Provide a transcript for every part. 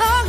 Oh,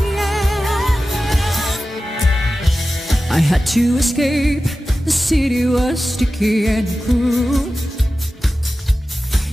I had to escape, the city was sticky and cruel.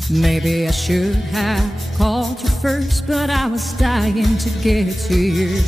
Maybe I should have called you first But I was dying to get to you.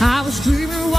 I was dreaming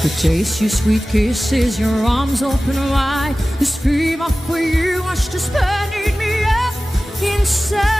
Could taste your sweet kisses, your arms open wide. This fever for you was just burning me up inside.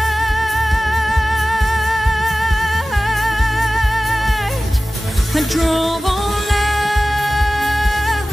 I drove all night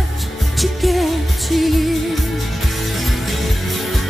to get to you.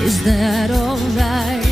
Is that alright?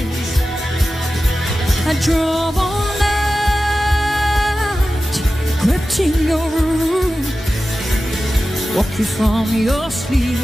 I drove all night, crept in your room, woke you from your sleep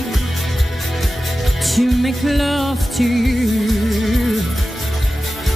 to make love to you.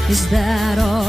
Is that alright?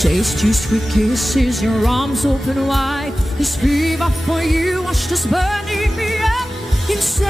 Taste your sweet kisses, your arms open wide. This fever for you was just burning me up inside.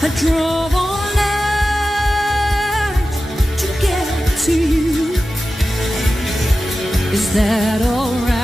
I drove all night to get to you. Is that alright?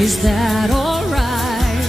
Is that alright?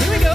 Here we go.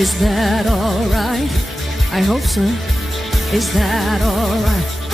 Is that alright? I hope so. Is that alright?